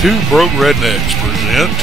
Two Broke Rednecks present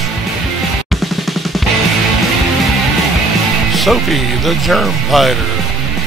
Soapy the Germ Fighter.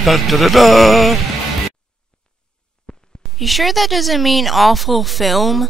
Dun da da da! You sure that doesn't mean awful film?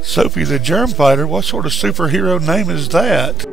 Soapy the Germ Fighter? What sort of superhero name is that?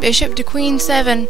Bishop to Queen 7.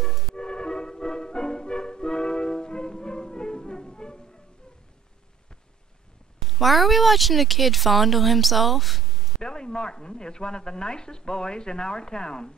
We watching a kid fondle himself? Billy Martin is one of the nicest boys in our town.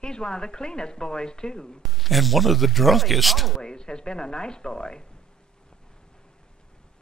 He's one of the cleanest boys, too. And one of the drunkest. Billy drunkest. always has been a nice boy.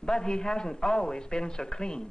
But he hasn't always been so clean.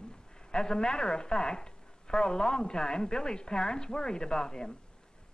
As a matter of fact, for a long time, Billy's parents worried about him.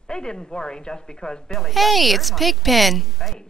They didn't worry just because Billy Hey, it's on his Pigpen. hands and face.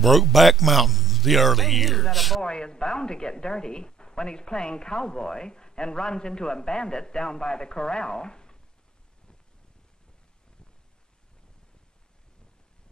Brokeback Mountain, the early They knew that a boy is bound to get dirty when he's playing cowboy and runs into a bandit down by the corral.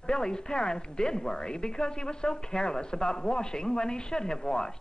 Billy's parents did worry because he was so careless about washing when he should have washed.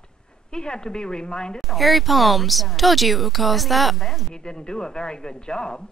He had to be reminded. Harry Palms. Told you it would cause and that. then, he didn't do a very good job.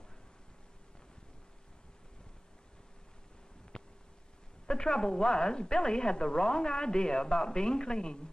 Trouble was, Billy had the wrong idea about being clean.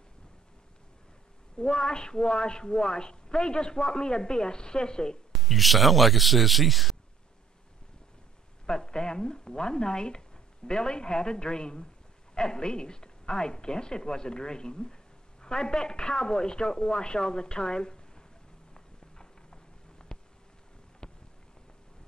Wash, wash, wash. They just want me to be a sissy. You sound like a sissy. But then, one night, Billy had a dream. At least, I guess it was a dream. I bet cowboys don't wash all the time.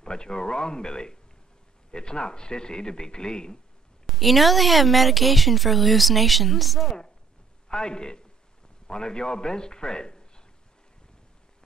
But you're wrong, Billy. It's not sissy to be clean. You know they have medication for Who's hallucinations. there? I did. One of your best friends.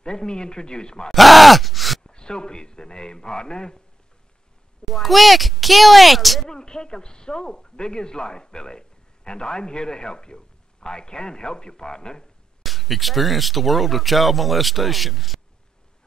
Let me introduce myself. Ah! Soapy's the name, partner. Why, Quick, kill a it! living cake of soap. Big as life, Billy. And I'm here to help you. I can help you, partner. Experience the world of child molestation.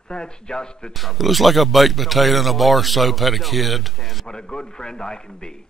That's just the trouble. It looks like a baked potato and a bar boys soap had a kid. what a good friend I can be.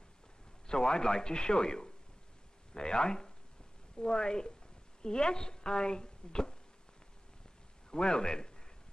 So I'd like to show you. May I? Why, yes, I do. Well then,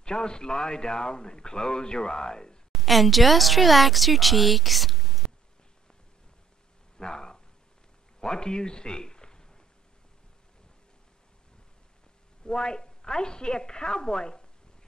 just lie down and close your eyes. And just relax your cheeks. Now, what do you see? Why, I see a cowboy.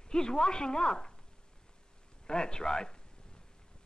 He's washing up. That's right.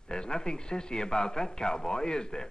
There's nothing sissy about that cowboy, is there?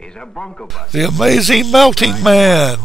He's a bronco buster. The amazing melting man.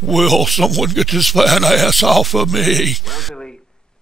Will someone get this fat ass off of me? Well, Billy,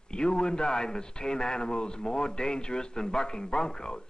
you and I must tame animals more dangerous than bucking broncos.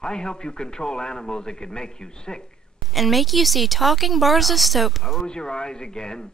I help you control animals that could make you sick. And make you see talking bars of soap. Close your eyes again,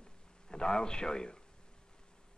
and I'll show you.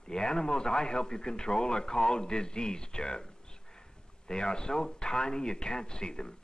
The animals I help you control are called disease germs. They are so tiny you can't see them.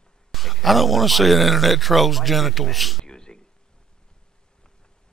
I don't want to see an internet troll's Like this man genitals. is using.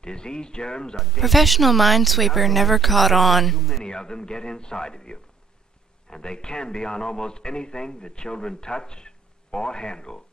Disease germs are Professional minesweeper never caught on. Too on. many of them get inside of you. And they can be on almost anything that children touch or handle.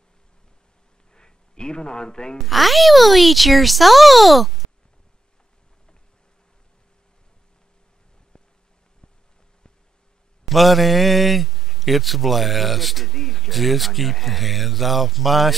Even on things I will eat your soul! Money, it's a blast. disease Just keep your your hands. hands off my Then your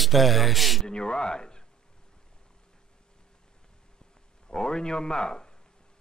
stash. in your eyes. Or in your mouth.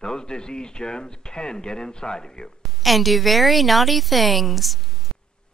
Those disease germs can get inside of you. And do very naughty things.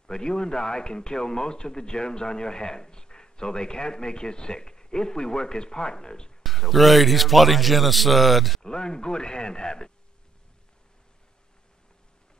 But you and I can kill most of the germs on your hands, so they can't make you sick if we work as partners. So Great, he's plotting right with you. genocide. Learn good hand habits.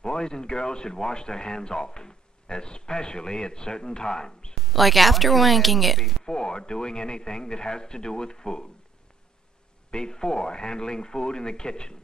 Boys and girls should wash their hands often, especially at certain times. Like after Wash wanking it. Before doing anything that has to do with food. Before handling food in the kitchen.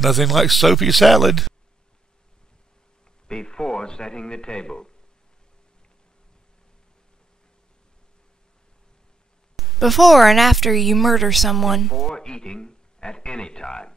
Nothing like soapy salad. Before setting the table. Before and after you murder someone. Before eating at any time.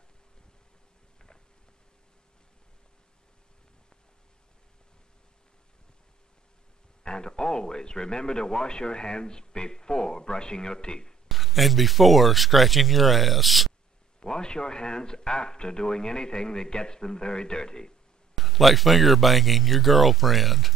And always remember to wash your hands before brushing your teeth. And before scratching your ass. Wash your hands after doing anything that gets them very dirty. Like finger banging your girlfriend.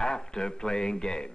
After playing games.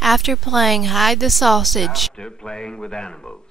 After playing hide the sausage. After playing with animals.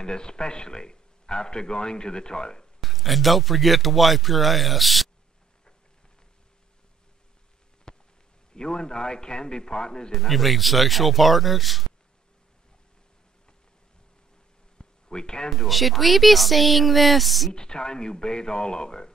And especially after going to the toilet. And don't forget to wipe your ass. You and I can be partners in You other mean sexual partners? We can do a Should we be job seeing this? Each time you bathe all over.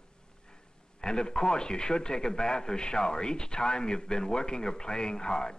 And of course, you should take a bath or shower each time you've been working or playing hard.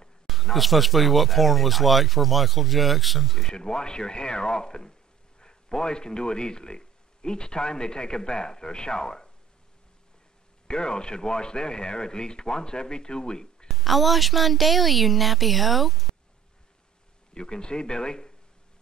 Not This must be what porn was night. like for Michael Jackson. You should wash your hair often. Boys can do it easily, each time they take a bath or shower. Girls should wash their hair at least once every two weeks. I wash mine daily, you nappy hoe. You can see, Billy,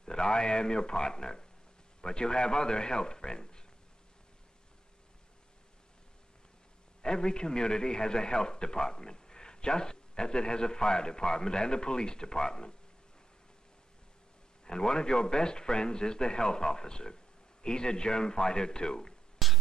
that I am your partner, but you have other health friends. Every community has a health department, just as it has a fire department and a police department. And one of your best friends is the health officer. He's a germ fighter, too.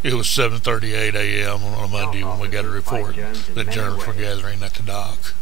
It was 7:38 a.m. on a Monday when we got a report that germs were gathering at the dock.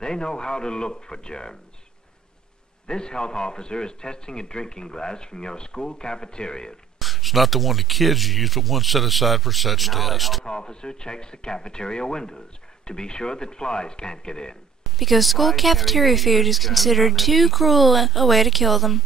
They know how to look for germs. This health officer is testing a drinking glass from your school cafeteria. It's not the one the kids use, but one set aside for such Now the health officer checks the cafeteria windows to be sure that flies can't get in. Because school cafeteria food is considered too cruel a way to kill them.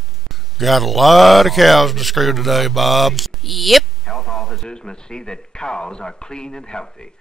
Got a lot of cows to screw today, Bob. Yep. Health officers must see that cows are clean and healthy,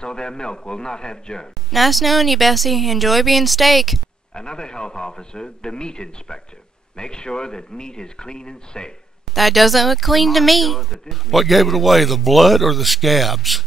so their milk will not have germs. Nice knowing you, Bessie. Enjoy being steak. Another health officer, the meat inspector, makes sure that meat is clean and safe. That doesn't look clean to me. shows that this What gave it away, the blood or the scabs?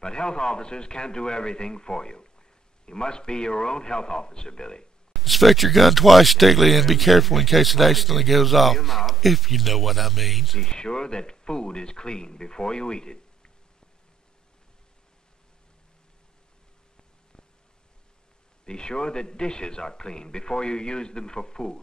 But health officers can't do everything for you. You must be your own health officer, Billy. Inspect your gun twice daily and be careful in case it accidentally goes off. If you know what I mean. Be sure that food is clean before you eat it. Be sure that dishes are clean before you use them for food.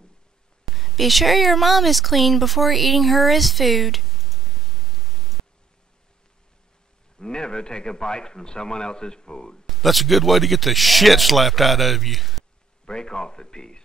Be sure your mom is clean before eating her as food. Never take a bite from someone else's food. That's a good way to get the shit slapped out of you. Break off a piece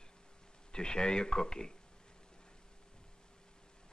to share your cookie.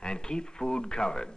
And keep food covered,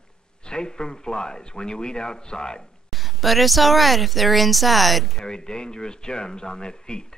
safe from flies when you eat outside. But it's alright if they're inside. Carry dangerous germs on their feet.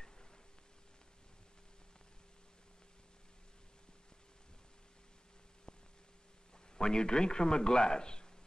When you drink from a glass,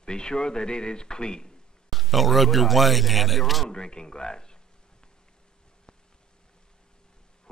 be sure that it is clean. Don't rub your wine wang to have your own drinking glass.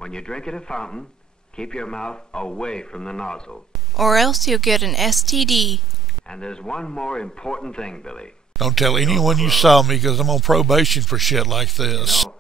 When you drink at a fountain, keep your mouth away from the nozzle. Or else you'll get an STD. And there's one more important thing, Billy. Don't tell anyone you saw me because I'm on probation for shit like this. No,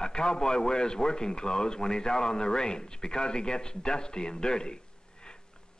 a cowboy wears working clothes when he's out on the range because he gets dusty and dirty.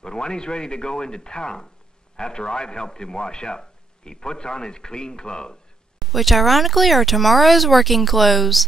But when he's ready to go into town, after I've helped him wash up, he puts on his clean clothes. Which ironically are tomorrow's working clothes.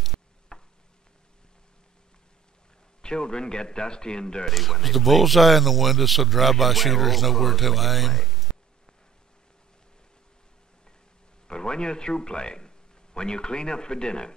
Children get dusty and dirty when they There's the bullseye in the window so drive-by shooters know where to aim. But when you're through playing, when you clean up for dinner,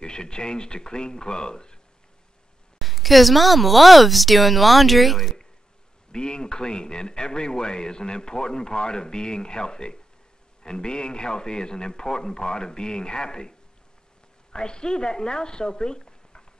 you should change to clean clothes. 'Cause mom loves doing laundry. Really, being clean in every way is an important part of being healthy. And being healthy is an important part of being happy. I see that now, Soapy.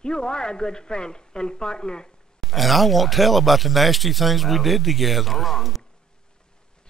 You are a good friend and partner. And I won't tell about the nasty things we did together. So long.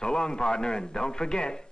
So long, partner, and don't forget,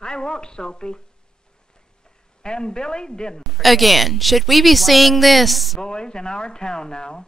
I won't, Soapy. And Billy didn't forget. Again, should we be seeing this? Boys in our town now.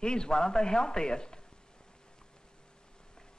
He's one of the healthiest.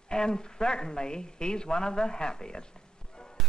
And certainly, he's one of the happiest.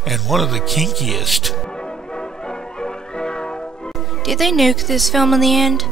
And one of the kinkiest. Did they nuke this film in the end?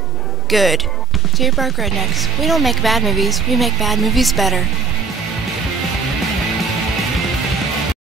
good. Dear Bark Rednecks, we don't make bad movies, we make bad movies better.